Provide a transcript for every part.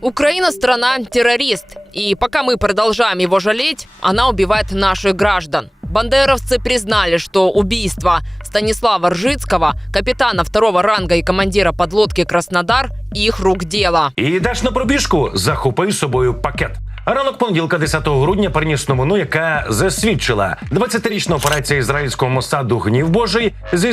Украина страна террорист, и пока мы продолжаем его жалеть, она убивает наших граждан. Бандеровцы признали, что убийство Станислава Ржицкого, капитана второго ранга и командира подлодки «Краснодар» их рук дело. І йдеш на пробіжку, захопив з собою пакет. Ранок понеділка, 10 грудня, приніс новину, яка засвідчила 20-річна операція ізраїльського Моссаду «Гнів Божий» зі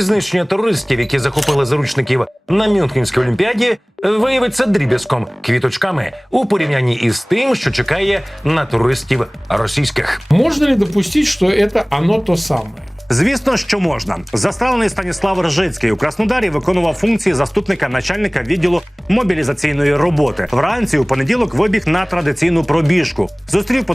знищення терористів, які захопили заручників на Мюнхенській олімпіаді, виявиться дріб'язком квіточками у порівнянні із тим, що чекає на туристів російських. Можно ли допустить, что это оно то самое? Звісно, що можна. Застрелений Станіслав Ржицький у Краснодарі виконував функції заступника начальника відділу мобілізаційної роботи. Вранці у понеділок вибіг на традиційну пробіжку. Зустрів по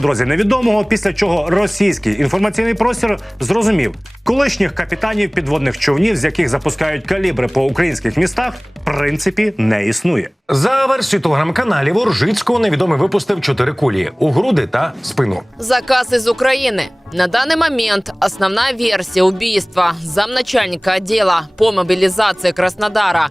дорозі невідомого, після чого російський інформаційний простір зрозумів, колишніх капітанів підводних човнів, з яких запускають калібри по українських містах, в принципі не існує. За версією телеграм-каналів у Ржицького невідомий випустив чотири кулі у груди та спину. Заказ из Украины. На данный момент основная версия убийства замначальника отдела по мобилизации Краснодара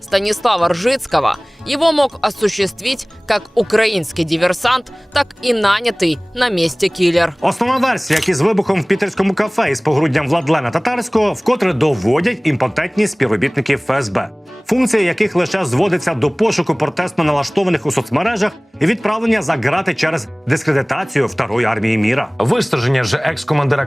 Станислава Ржицкого его мог осуществить как украинский диверсант, так и нанятый на месте киллер. Основна версія, як із вибухом в пітерському кафе із погруддям Владлена Татарського, вкотре доводять імпотентні співробітники ФСБ, функція яких лише зводиться до пошуку протестно налаштованих у соцмережах і відправлення за грати через дискредитацію второї армії міра. Вистеження ж екс-командира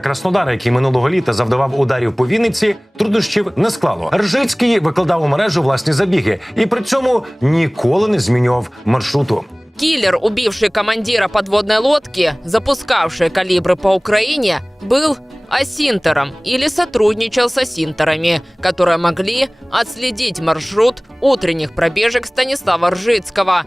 Краснодара, який минулого літа завдавав ударів по Вінниці, труднощів не склало. Ржицький викладав у мережу власні забіги і при цьому ніколи не змінював маршруту. Киллер, убивший командира подводной лодки, запускавший калибры по Украине, был асинтером или сотрудничал с асинтерами, которые могли отследить маршрут утренних пробежек Станислава Ржицкого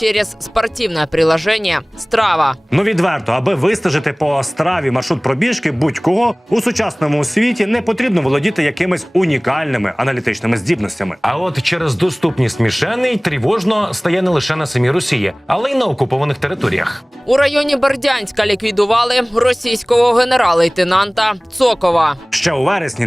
через спортивное приложение «Страва». Ну відверто, аби вистежити по страві маршрут пробіжки будь-кого у сучасному світі не потрібно володіти якимись унікальними аналітичними здібностями. А от через доступність мішеней тривожно стає не лише на самій Росії, але й на окупованих територіях. У районі Бердянська ліквідували російського генерал-лейтенанта Цокова. Ще у вересні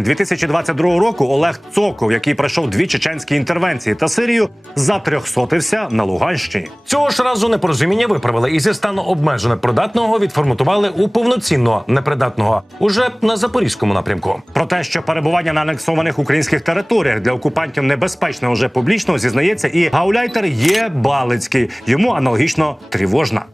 2022 року Олег Цоков, який пройшов дві чеченські інтервенції та Сирію, затрьохсотився на Луганщині. Цього ж разу непорозуміння виправили і зі стану обмежено придатного відформатували у повноцінно непридатного уже на запорізькому напрямку. Про те, що перебування на анексованих українських територіях для окупантів небезпечно вже публічно зізнається і гауляйтер є Балицький. Йому аналогічно тривожна.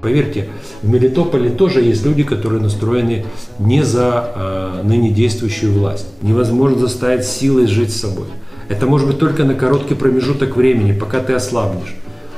Поверьте, в Мелитополе тоже есть люди, которые настроены не за э, ныне действующую власть. Невозможно заставить силой жить с собой. Это может быть только на короткий промежуток времени, пока ты ослабнешь.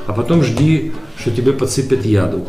А потом жди, что тебе подсыпят яду.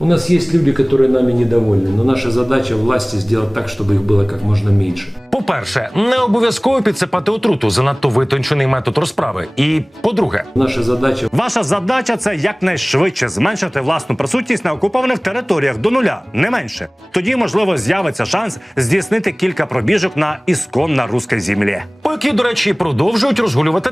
У нас есть люди, которые нами недовольны, но наша задача власти сделать так, чтобы их было как можно меньше. По-перше, не обов'язково підсипати отруту занадто витончений метод розправи. І по-друге, Наша задача Ваша задача це якнайшвидше зменшити власну присутність на окупованих територіях до нуля, не менше. Тоді, можливо, з'явиться шанс здійснити кілька пробіжок на ісконно руській землі. по якій, до речі, продовжують розгулювати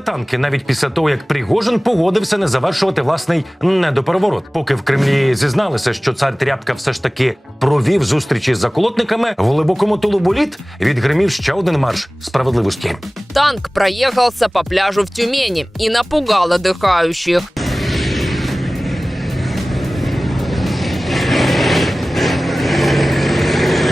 танки навіть після того, як Пригожин погодився не завершувати власний недопереворот. Поки в Кремлі зізналися, що цар Тряпка все ж таки провів зустрічі з заколотниками в глибокому тулу боліт, відгримів ще один марш справедливості. Танк проехался по пляжу в Тюмени и напугал отдыхающих.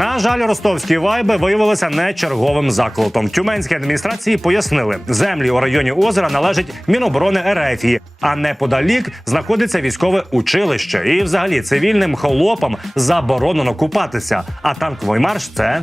На жаль, ростовські вайби виявилися не черговим заколотом. В Тюменській адміністрації пояснили, землі у районі озера належать Міноборони Ерефії, а неподалік знаходиться військове училище. І, взагалі, цивільним холопам заборонено купатися. А танковий марш це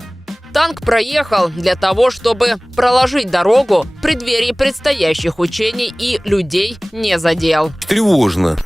Танк проехал для того, чтобы проложить дорогу в преддверии предстоящих учений и людей не задел. Тревожно.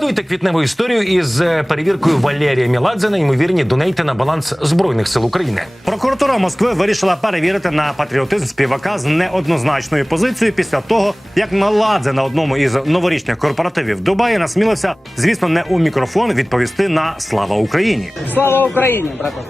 Пригадуйте квітневу історію із е, перевіркою Валерія Міладзе на ймовірні донейти на баланс збройних сил України. Прокуратура Москви вирішила перевірити на патріотизм співака з неоднозначною позицією після того, як Меладзе на одному із новорічних корпоративів Дубаї насмілився, звісно, не у мікрофон відповісти на Слава Україні. Слава Україні, братан!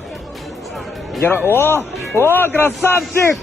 Геро... О! О, красавчик!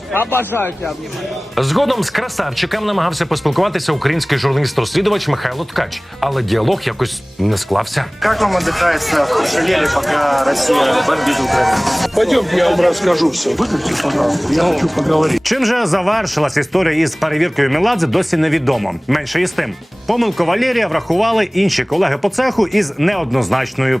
Обожаю тебя обнимать. Згодом з красавчиком намагався поспілкуватися український журналіст-розслідувач Михайло Ткач, але діалог якось не склався. Как вам отдыхается в жалели, пока Россия бомбит Украину? Пойдемте, я вам расскажу все. Выключи, пожалуйста. Я хочу поговорить. Чим же завершилась історія із перевіркою Меладзе, досі невідомо. Менше із тим. Помилку Валерія врахували інші колеги по цеху із неоднозначною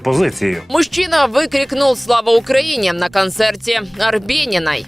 позицією. Мужчина выкрикнул «Слава Украине» на концерте Арбениной.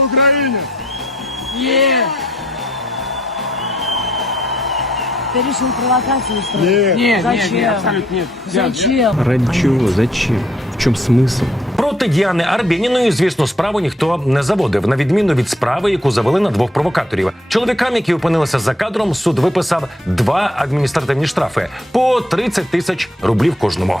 Ты решил провокацию устроить? Нет, Зачем? абсолютно нет. Зачем? Ради чего? Зачем? В чем смысл? Проти Діани Арбєніної, звісно, справу ніхто не заводив, на відміну від справи, яку завели на двох провокаторів. Чоловікам, які опинилися за кадром, суд виписав два адміністративні штрафи по 30 тисяч рублів кожному.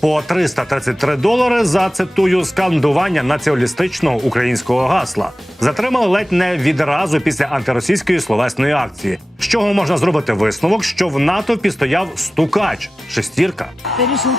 По 333 долари за цитую скандування націоналістичного українського гасла. Затримали ледь не відразу після антиросійської словесної акції. З чого можна зробити висновок, що в натовпі стояв стукач шестірка.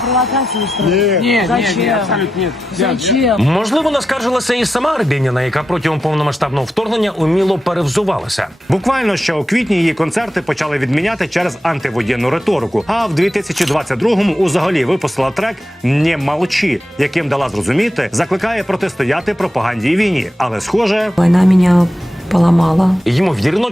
Провокацию устроить? Нет, Зачем? нет, нет, абсолютно. Зачем? Можливо, наскаржилася і сама Арбєніна, яка протягом повномасштабного вторгнення уміло перевзувалася. Буквально ще у квітні її концерти почали відміняти через антивоєнну риторику. А в 2022-му узагалі випустила трек «Не молчи», яким дала зрозуміти, закликає протистояти пропаганді і війні. Але схоже, Война меня поломала. Ймовірно,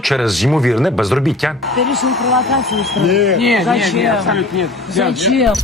через ймовірне безробіття. Абсолютно нет. Зачем?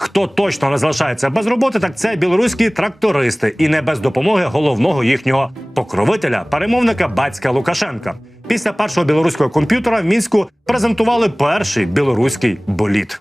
хто точно не залишається без роботи, так це білоруські трактористи, і не без допомоги головного їхнього покровителя, перемовника батька Лукашенка. Після першого білоруського комп'ютера в мінську презентували перший білоруський боліт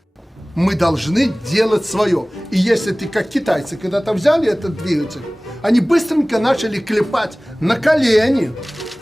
мы должны делать свое. И если ты, как китайцы, когда-то взяли этот двигатель, они быстренько начали клепать на колени,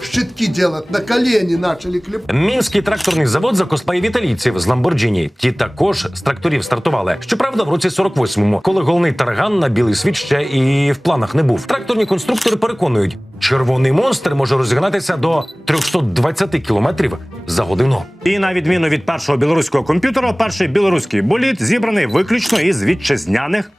щитки делать, на колени начали клепать. Мінський тракторний завод закоспає італійців з Ламборджіні. Ті також з тракторів стартували. Щоправда, в році 48-му, коли головний тарган на білий світ ще і в планах не був. Тракторні конструктори переконують, червоний монстр може розігнатися до 320 кілометрів за годину. І на відміну від першого білоруського комп'ютера, перший білоруський боліт зібраний виключно із вітчизняних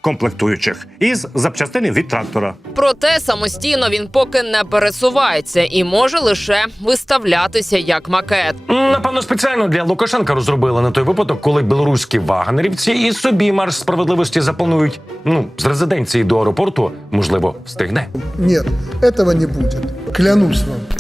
комплектуючих із запчастини від трактора. Проте самостійно він поки не пересувається і може лише виставлятися як макет. Напевно, спеціально для Лукашенка розробили на той випадок, коли білоруські вагнерівці і собі марш справедливості запланують. Ну з резиденції до аеропорту, можливо, встигне. Нет, этого не будет. Клянусь вам.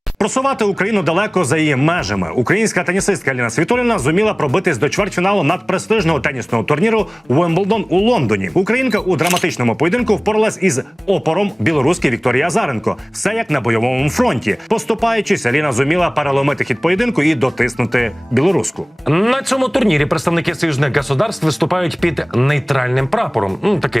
Просувати Україну далеко за її межами. Українська тенісистка Аліна Світоліна зуміла пробитись до чвертьфіналу надпрестижного тенісного турніру Уимблдон у Лондоні. Українка у драматичному поєдинку впоралась із опором білоруський Вікторія Азаренко. Все як на бойовому фронті. Поступаючись, Аліна зуміла переломити хід поєдинку і дотиснути білоруську. На цьому турнірі представники союзних государств виступають під нейтральним прапором. Таке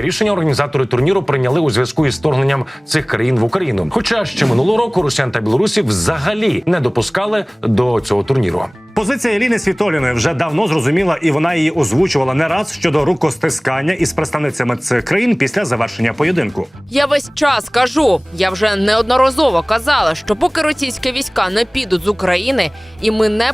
рішення організатори турніру прийняли у зв'язку із вторгненням цих країн в Україну. Хоча ще минулого року росіян та білорусів взагалі не допускали до цього турніру. Позиція Еліни Світоліної вже давно зрозуміла, і вона її озвучувала не раз щодо рукостискання із представницями цих країн після завершення поєдинку. Я весь час кажу, я вже неодноразово казала, що поки російські війська не підуть з України і ми не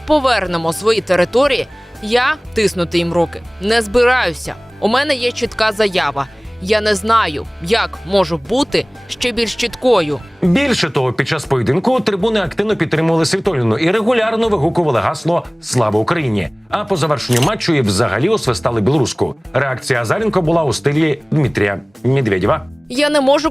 повернемо свої території, я тиснути їм руки не збираюся. У мене є чітка заява. Я не знаю, як можу бути ще більш чіткою. Більше того, під час поєдинку трибуни активно підтримували Світоліну і регулярно вигукували гасло Слава Україні! А по завершенню матчу і взагалі освистали білоруську. Реакція Азаренко була у стилі Дмитрія Медведєва. Я не можу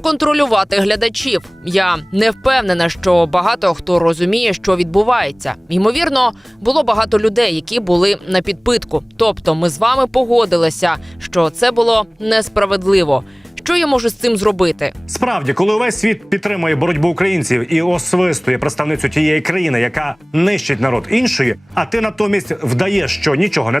контролювати глядачів. Я не впевнена, що багато хто розуміє, що відбувається. Ймовірно, було багато людей, які були на підпитку. Тобто, ми з вами погодилися, що це було несправедливо. Що я можу з цим зробити? Справді, коли увесь світ підтримує боротьбу українців і освистує представницю тієї країни, яка нищить народ іншої, а ти натомість вдаєш, що нічого не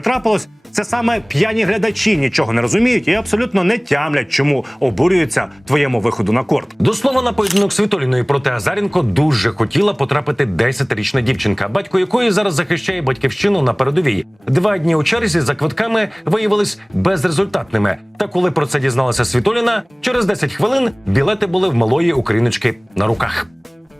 трапилось. Це саме п'яні глядачі нічого не розуміють і абсолютно не тямлять, чому обурюються твоєму виходу на корт. До слова, на поєдинок Світоліної проти Азаренко дуже хотіла потрапити 10-річна дівчинка, батько якої зараз захищає батьківщину на передовій. Два дні у черзі за квитками виявились безрезультатними. Та коли про це дізналася Світоліна, через 10 хвилин білети були в малої україночки на руках.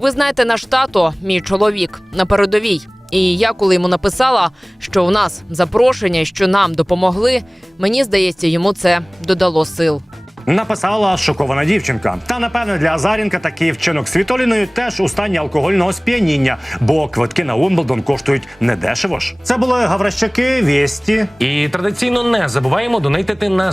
Ви знаєте, наш тато, мій чоловік, на передовій. І я, коли йому написала, що у нас запрошення, що нам допомогли, мені здається, йому це додало сил. Написала шокована дівчинка. Та напевне для Азарінка такий вчинок Світоліною теж у стані алкогольного сп'яніння, бо квитки на Умблдон коштують недешево ж. Це були Гаврищаки, Вєсті. І традиційно не забуваємо донатити на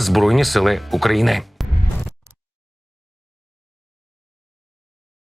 Збройні Сили України.